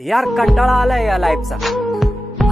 यार कंटाळा आलाय या लाईफचा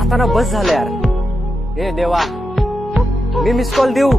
आता ना बस झालं यार. हे देवा. मी मिस कॉल देऊ?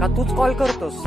का तूच कॉल करतोस?